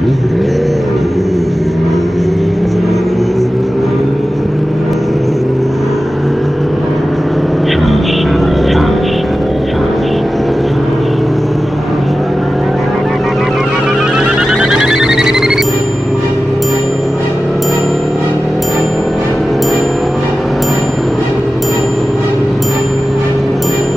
Miguel.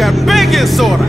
got baking soda.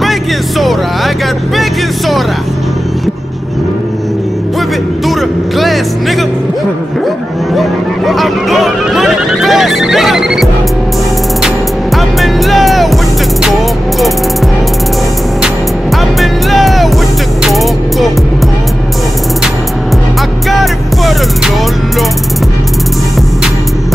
Baking soda. I got baking soda.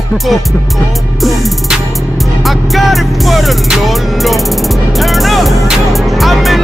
I got it for the Lolo. Turn up. I'm in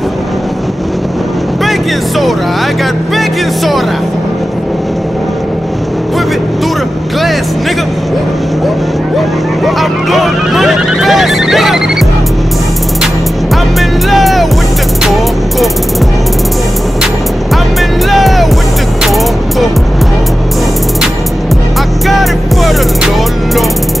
no.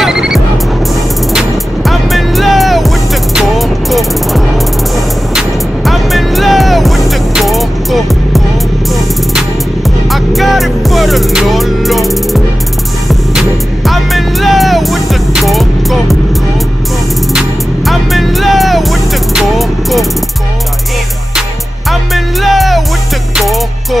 go.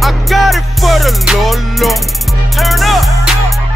I got it for the Lolo. Turn up.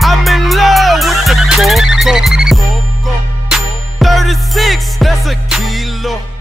I'm in love with the Coco. 36, that's a kilo.